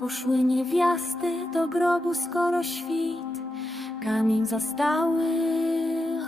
poszły niewiasty do grobu skoro świt. Kamień zastały,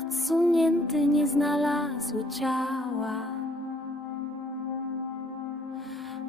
odsunięty, nie znalazły ciała.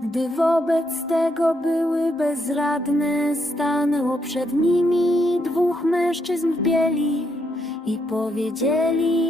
Gdy wobec tego były bezradne, stanęło przed nimi dwóch mężczyzn w bieli i powiedzieli,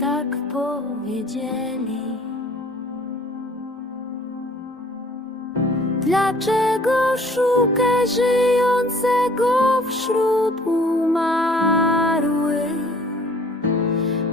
tak powiedzieli. Dlaczego szuka żyjącego wśród umarłych?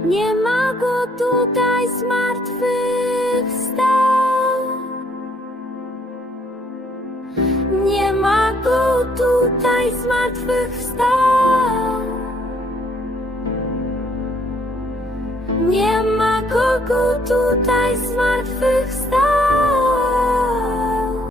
Nie ma go tutaj zmartwychwstał. Nie ma go tutaj zmartwychwstał. Nie ma kogo tutaj zmartwychwstał.